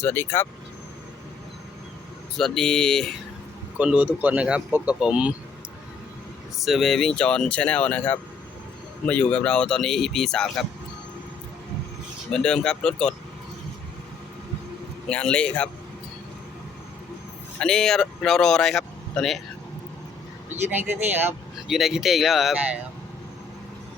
สวัสดีครับ สวัสดีคนดูทุกคนนะครับ พบกับผมเซเววิ่งจอนชาแนลนะครับ มาอยู่กับเราตอนนี้ EP 3ครับ เหมือนเดิมครับรถกด งานเละครับ อันนี้เรารออะไรครับ ตอนนี้ไปยืนแอคเท่ๆครับอยู่ในคิเต้อีกแล้วเหรอครับใช่ครับ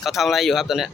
เขาทำอะไรอยู่ครับตอนเนี้ย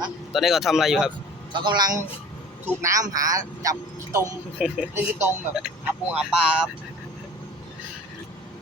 ฮะตอนนี้เขาทำอะไรอยู่ครับเขากำลัง ถูกน้ำหาจับขี้ตมเล่นขี้ตมแบบหาปูหาปลาครับ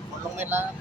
หมดลงเม็ดแล้วครับ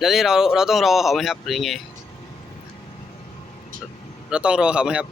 แล้วนี่เราเราต้องรอเขาไหมครับ หรือยังไง เราต้องรอเขาไหมครับ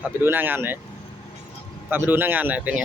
พาไปดูหน้างานหน่อยพาไปดูหน้างานหน่อยเป็นไง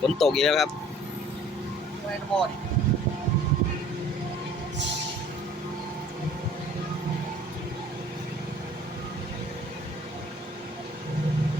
ฝนตกอีกแล้วครับไม่ได้โทษ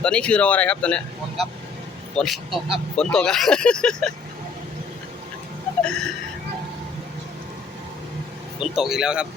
ตอนนี้คือรออะไรครับตอนเนี้ยฝนครับฝนตกครับฝนตกครับฝนตกอีกแล้วครับ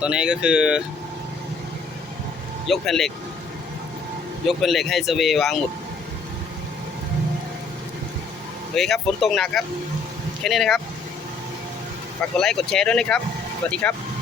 ตอนนี้ก็คือ ยกแผ่นเหล็ก ยกแผ่นเหล็กให้เซเวย์วางหมุด โอเคครับฝนตกหนักครับ แค่นี้นะครับ ฝากกดไลค์กดแชร์ด้วยนะครับ สวัสดีครับ